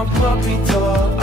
my puppy dog